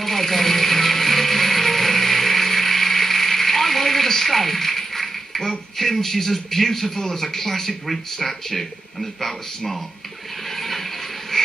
Bye-bye, darling. I want her to stay. Well, Kim, she's as beautiful as a classic Greek statue and about as smart.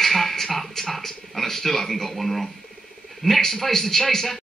Tut, tut, tut. And I still haven't got one wrong. Next to face the chaser.